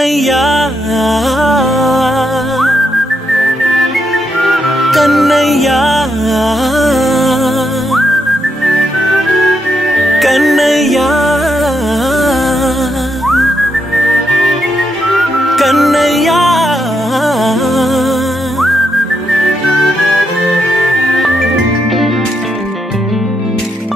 కన్నయ్యా కన్నయ్యా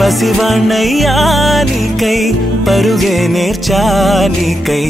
పసివాణ్ణయ్యా నీకై పరుగే నేర్చా నీకై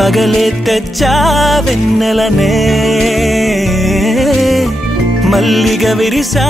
పగలే తెచ్చా మల్లిగ విరిసా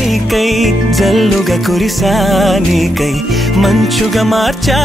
నీకై జల్లుగా కురిసా నీకై మంచుగా మార్చా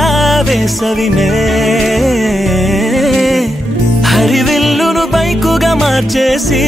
వేసవినే. హరివిల్లును బైకుగా మార్చేసి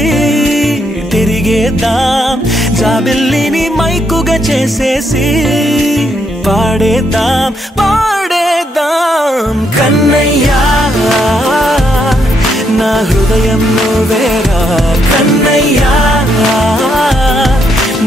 తిరిగేద్దాం జాబిల్లిని మైకుగా చేసేసి పాడేద్దాం పాడేద్దాం. కన్నయ్యా నా హృదయం నువ్వేరా కన్నయ్యా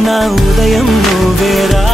నా ఉదయం నువ్వేరా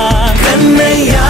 కన్నయ్యా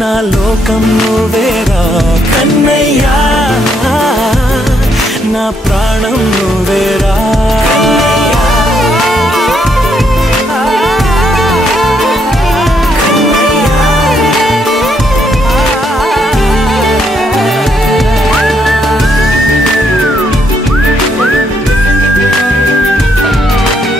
నా లోకం నువ్వేరా కన్నయ్యా నా ప్రాణం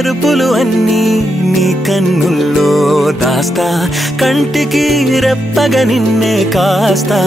మెరుపులు అన్నీ నీ కన్నుల్లో దాస్తా. కంటికి రెప్పగ నిన్నే కాస్తా.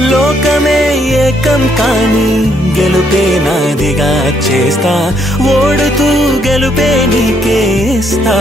లోకమే ఏకం కాని గెలుపే నాదిగా చేస్తా. ఓడుతూ గెలుపే నీకేస్తా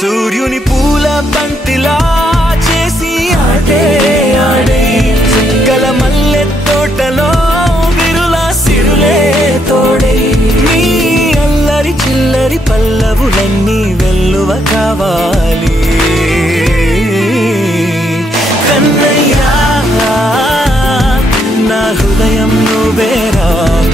సూర్యుని పూల బంతిలా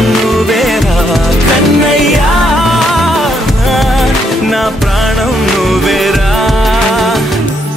లోకం నువ్వేరా? కన్నయ్యా నా ప్రాణం నువ్వేరా?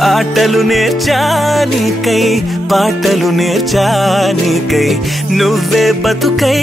ఆటలు నేర్చానికై పాటలు నేర్చానికై నువ్వే బతుకై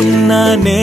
ఉన్నానే.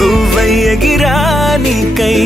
గువ్వై ఎగిరానికై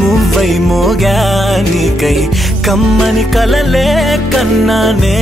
మువ్వై మోగానికై కమ్మని కలలే కన్నానే.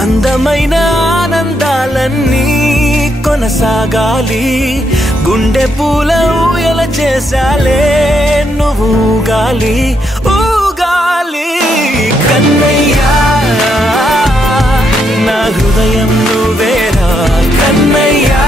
అందమైన ఆనందాలన్నీ కొనసాగాలి. గుండె పూల ఊయల చేశాలే నువ్వు గాలి ఊగాలి. కన్నయ్యా నా హృదయం నువ్వేరా కన్నయ్యా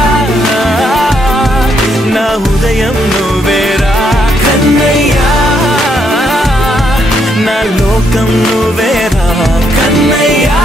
నా హృదయం నువ్వేరా కన్నయ్యా నా లోకం నువ్వేరా కన్నయ్యా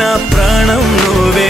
నా ప్రాణం నువ్వే